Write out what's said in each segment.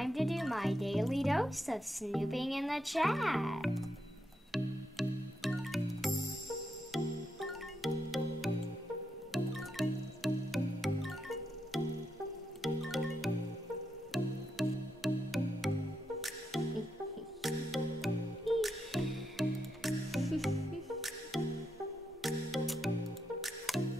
time to do my daily dose of snooping in the chat.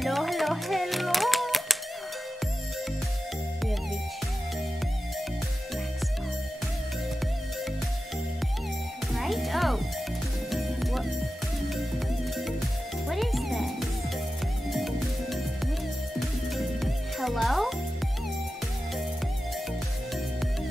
Hello, hello, hello. We have reached maximum. Right? Oh. What? What is this? Hello?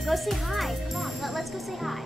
Go say hi. Come on. Let, let's go say hi.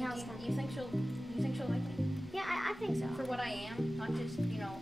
Let's. You, you think she'll you think she'll like me Yeah, I, I think so. for what I am, not just you know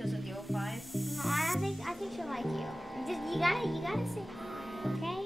because of the 05? No, I think I think she'll like you. Just you gotta you gotta say hi, okay?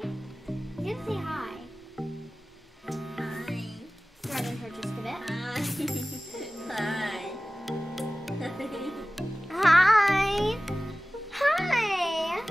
You gotta say hi. Hi. Threaten her just a bit. Hi. Hi. Hi.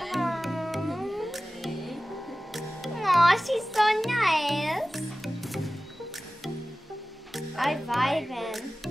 Hi. Aw, she's so nice. I vibe in.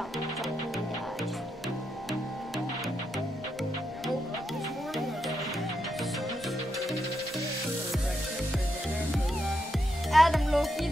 Jump, jump, and dodge. Adam Loki.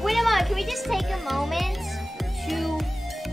Wait a moment. Can we just take a moment to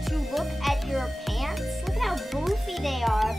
to look at your pants? Look at how boofy they are.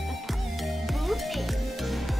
Boofy,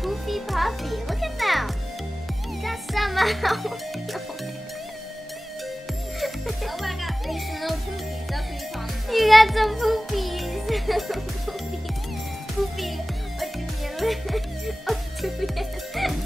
poofy puffy. Look at them. You got some. Oh, you got some poopies. Poopy, poopy. Otumian. Otumian.